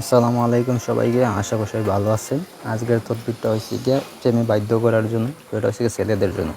আসসালামু আলাইকুম সবাইকে, আশা করি সবাই ভালো আছেন। আজকের টপিকটা হচ্ছে গিয়ে প্রেমে বাধ্য করার জন্য, এটা হচ্ছে ছেলেদের জন্য।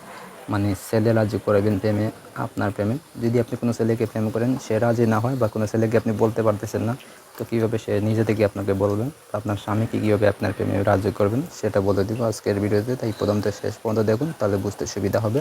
মানে ছেলে রাজি করাবেন প্রেমে, আপনার প্রেমে। যদি আপনি কোনো ছেলেকে প্রেম করেন, সে রাজি না হয় বা কোনো ছেলেকে আপনি বলতে পারতেছেন না, তো কীভাবে সে নিজে থেকে আপনাকে বলবেন? আপনার স্বামীকে কীভাবে আপনার প্রেমে রাজি করবেন, সেটা বলে দিব আজকের ভিডিওতে। তাই প্রথম থেকে শেষ পর্যন্ত দেখুন, তাহলে বুঝতে সুবিধা হবে।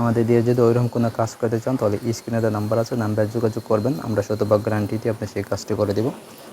আমাদের দিয়ে যদি ওইরকম কোনো কাজ করতে চান, তাহলে স্ক্রিনে নাম্বার আছে, নাম্বার যোগাযোগ করবেন। আমরা শতভাগ গ্যারান্টিতে আপনি সেই কাজটি করে দেবো।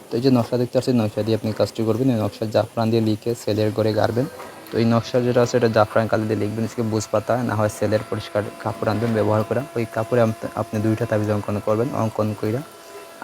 তো এই যে নকশা দেখতে পাচ্ছেন, নকশা দিয়ে আপনি কাজটি করবেন। এই নকশা জাফরান দিয়ে লিখে সেলের ঘরে গাড়বেন। তো এই নকশা যেটা আছে, এটা জাফরান কালি দিয়ে লিখবেন সেকে বুঝ পাতা না হয় সেলের পরিষ্কার কাপড় আনবেন, ব্যবহার করা। ওই কাপড়ে আপনি দুইটা তাবিজ অঙ্কন করবেন, অঙ্কন কইরা।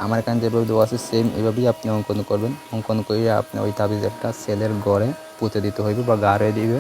আমার এখানে যেভাবে দেওয়া আছে সেম এভাবেই আপনি অঙ্কন করবেন। অঙ্কন করে আপনি ওই তাবিজ একটা সেলের গড়ে পুঁতে দিতে হইবে বা গাড়ে দিবে।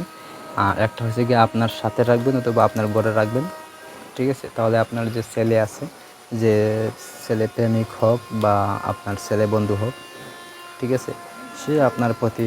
আর একটা হচ্ছে কি আপনার সাথে রাখবেন অথবা আপনার গড়ে রাখবেন। ঠিক আছে? তাহলে আপনার যে সেলে আছে যে ছেলে প্রেমিক হোক বা আপনার ছেলে বন্ধু হোক, ঠিক আছে? সে আপনার প্রতি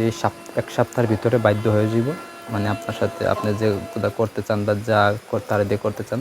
এক সপ্তাহের ভিতরে বাধ্য হয়ে যাব। মানে আপনার সাথে আপনি যে কোথা করতে চান বা যা তার দিয়ে করতে চান,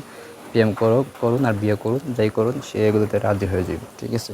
প্রেম করো করুন আর বিয়ে করুন, যাই করুন, সে এগুলোতে রাজি হয়ে যাবে, ঠিক আছে?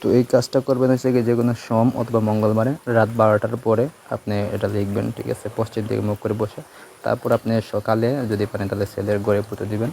তো এই কাজটা করবেন হচ্ছে কি যে কোনো সোম অথবা মঙ্গলবারে রাত বারোটার পরে আপনি এটা লিখবেন, ঠিক আছে? পশ্চিম দিকে মুখ করে বসে। তারপর আপনি সকালে যদি পারেন তাহলে ছেলের গড়ে পুঁতে দিবেন।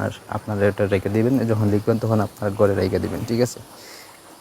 আর আপনারা এটা রেখে দেবেন যখন লিখবেন তখন আপনার ঘরে রেখে দেবেন, ঠিক আছে?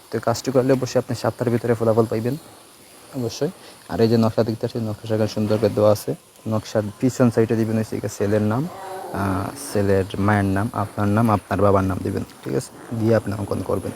তো কাজটি করলে অবশ্যই আপনি সাতটার ভিতরে ফলাফল পাইবেন, অবশ্যই। আর এই যে নকশা দেখতে পাচ্ছেন নকশা সুন্দর করে দেওয়া আছে। নকশার পিছন সাইডে দিবেন হচ্ছে সেলের নাম সেলের মায়ের নাম, আপনার নাম, আপনার বাবার নাম দিবেন, ঠিক আছে? দিয়ে আপনি অঙ্কন করবেন।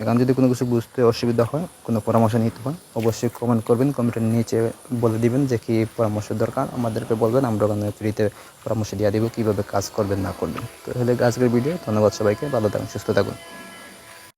এখন যদি কোনো কিছু বুঝতে অসুবিধা হয়, কোনো পরামর্শ নিতে হয়, অবশ্যই কমেন্ট করবেন কমেন্টের নিচে বলে দিবেন যে কী পরামর্শ দরকার। আমাদেরকে বলবেন, আমরা ওখানে ফ্রিতে পরামর্শ দিয়ে দেবো কীভাবে কাজ করবেন, না করবেন। তো হলে আজকের ভিডিও ধন্যবাদ সবাইকে, ভালো থাকুন, সুস্থ থাকুন।